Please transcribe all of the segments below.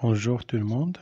Bonjour tout le monde.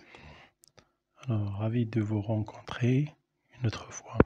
Alors, ravi de vous rencontrer une autre fois.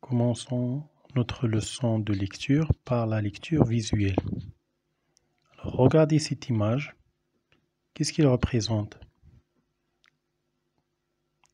Commençons notre leçon de lecture par la lecture visuelle. Regardez cette image. Qu'est-ce qu'il représente?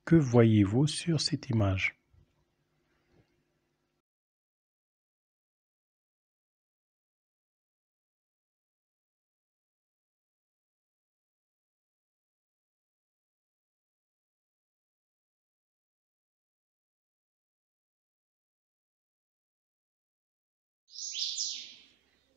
Que voyez-vous sur cette image?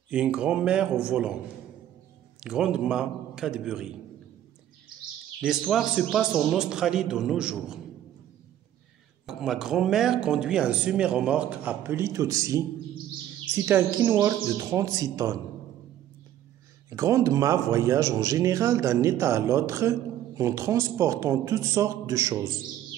Une grand-mère au volant. Grande Ma Cadbury. L'histoire se passe en Australie de nos jours. Ma grand-mère conduit un semi-remorque appelé Tutsi. C'est un Kenworth de 36 tonnes. Grande Ma voyage en général d'un état à l'autre en transportant toutes sortes de choses.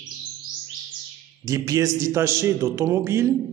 Des pièces détachées d'automobiles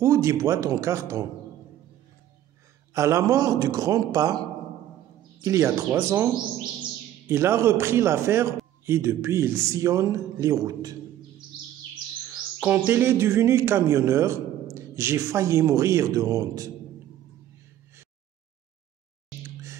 ou des boîtes en carton. À la mort du grand pas, il y a trois ans, il a repris l'affaire et depuis il sillonne les routes. Quand il est devenu camionneur, j'ai failli mourir de honte.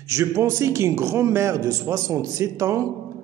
Je pensais qu'une grand-mère de 67 ans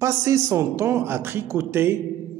passait son temps à tricoter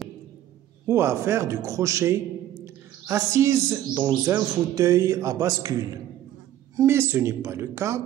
ou à faire du crochet, assise dans un fauteuil à bascule. Mais ce n'est pas le cas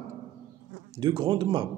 de Grande Ma.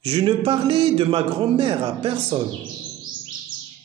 Je ne parlais de ma grand-mère à personne.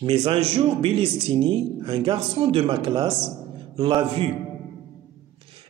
Mais un jour, Bellestini, un garçon de ma classe, l'a vu.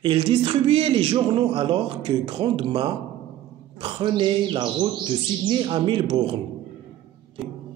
Il distribuait les journaux alors que Grande Ma prenait la route de Sydney à Melbourne.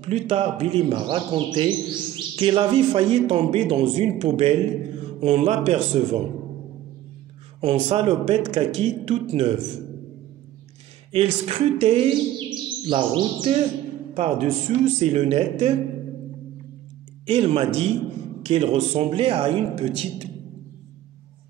Plus tard, Billy m'a raconté qu'elle avait failli tomber dans une poubelle en l'apercevant en salopette kaki toute neuve. Il scrutait la route par-dessus ses lunettes. Il m'a dit qu'elle ressemblait à une petite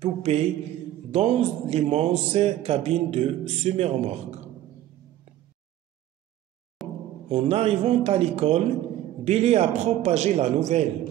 poupée dans l'immense cabine de semi-remorque. En arrivant à l'école, Billy a propagé la nouvelle.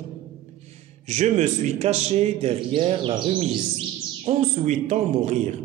Je me suis caché derrière la remise en souhaitant mourir.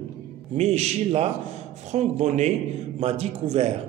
Mais Sheila, Franck Bonnet, m'a découvert.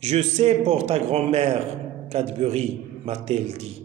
Je sais pour ta grand-mère, Cadbury, m'a-t-elle dit.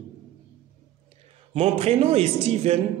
Mon prénom est Steven,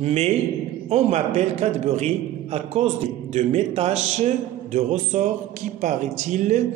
mais on m'appelle Cadbury à cause de mes taches de ressort qui, paraît-il,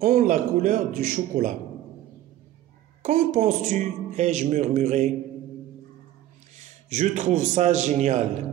ont la couleur du chocolat. Qu'en penses-tu? ai-je murmuré. Je trouve ça génial.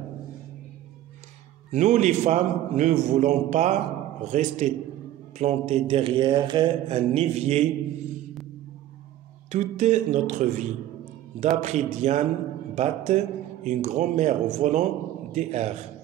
Nous, les femmes, ne voulons pas rester plantées derrière un évier toute notre vie. D'après Diane Batt, une grand-mère au volant DR.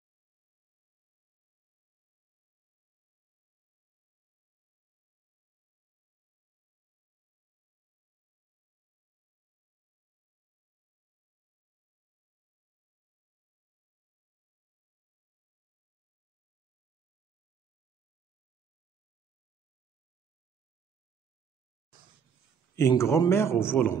Une grand-mère au volant.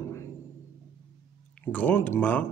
Grande Ma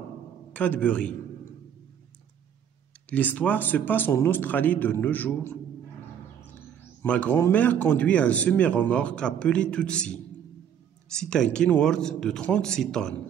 Cadbury. L'histoire se passe en Australie de nos jours. Ma grand-mère conduit un semi-remorque appelé Tutsi. C'est un Kenworth de 36 tonnes.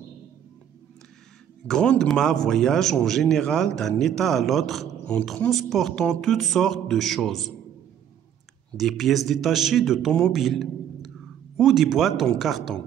Grande Ma voyage en général d'un état à l'autre en transportant toutes sortes de choses. Des pièces détachées d'automobiles ou des boîtes en carton.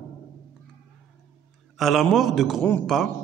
À la mort de Grandpa,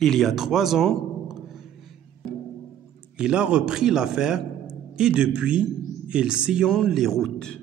il y a trois ans, il a repris l'affaire et depuis, il sillonne les routes.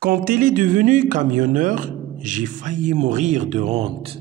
Quand il est devenu camionneur, j'ai failli mourir de honte.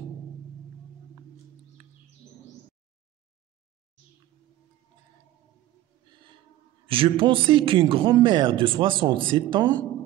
Je pensais qu'une grand-mère de 67 ans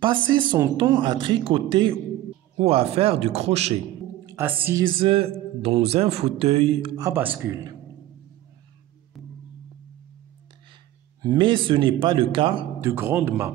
passait son temps à tricoter ou à faire du crochet, assise dans un fauteuil à bascule. Mais ce n'est pas le cas de Grande Ma.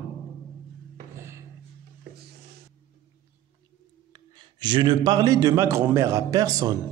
Je ne parlais de ma grand-mère à personne.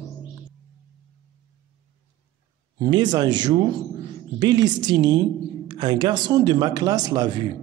Mais un jour, Bellistini, un garçon de ma classe, l'a vu.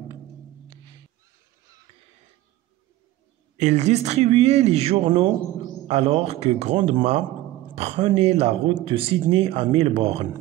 Il distribuait les journaux alors que Grandma prenait la route de Sydney à Melbourne.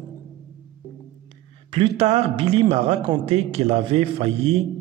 Plus tard, Billy m'a raconté qu'il avait failli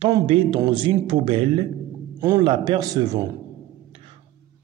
tomber dans une poubelle en l'apercevant.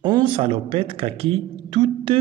En salopette kaki toute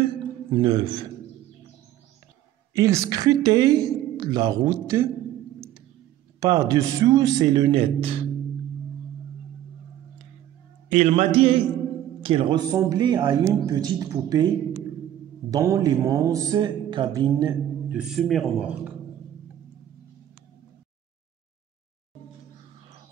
neuve. Il scrutait la route par-dessous ses lunettes. Il m'a dit qu'il ressemblait à une petite poupée dans l'immense cabine de semi-remorque.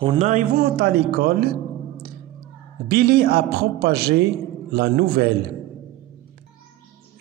En arrivant à l'école, Billy a propagé la nouvelle.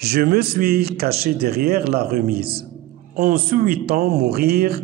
Je me suis caché derrière la remise, en souhaitant mourir,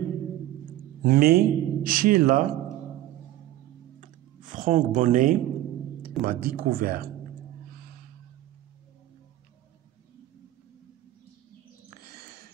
mais Sheila, Franck Bonnet, m'a découvert.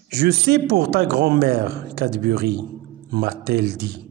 Je sais pour ta grand-mère, Cadbury, m'a-t-elle dit.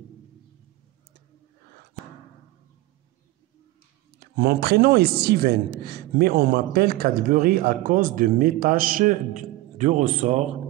Mon prénom est Steven, mais on m'appelle Cadbury à cause de mes taches de ressort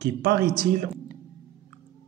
qui, paraît-il,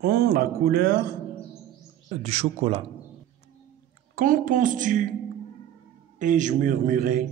ont la couleur du chocolat. Qu'en penses-tu? ai-je murmuré.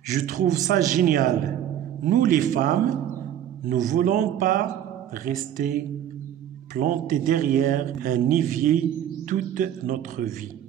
Je trouve ça génial. Nous les femmes, ne voulons pas rester plantés derrière un évier toute notre vie.